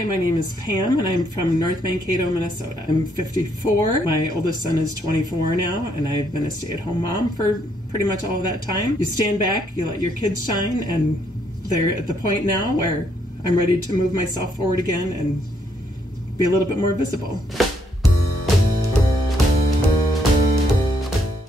Hi, my name is Pam, and I'm from North Mankato, Minnesota. I'm 54. My oldest son is 24 now, and I've been a stay at home mom for pretty much all of that time. You stand back, you let your kids shine, and they're at the point now where I'm ready to move myself forward again and be a little bit more visible.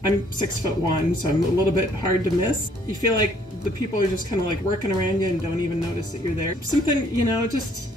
I'm six foot one, so I'm a little bit hard to miss. You feel like the people are just kind of like working around you and don't even notice that you're there. Something, you know, just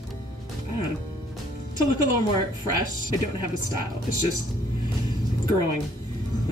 I don't know, to look a little more fresh. I don't have a style. It's just growing.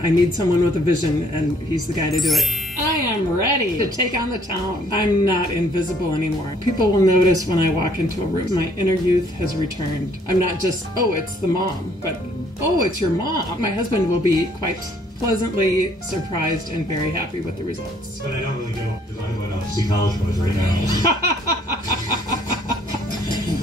I need someone with a vision, and he's the guy to do it. I am ready to take on the town. I'm not invisible anymore. People will notice when I walk into a room. My inner youth has returned. I'm not just, oh, it's the mom, but oh, it's your mom. My husband will be quite pleasantly surprised and very happy with the results. But I don't really go because I'm going out to see college boys right now.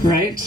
right?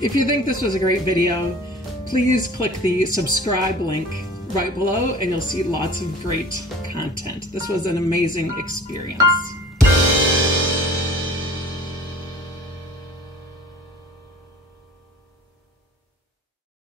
If you think this was a great video, please click the subscribe link right below and you'll see lots of great content. This was an amazing experience.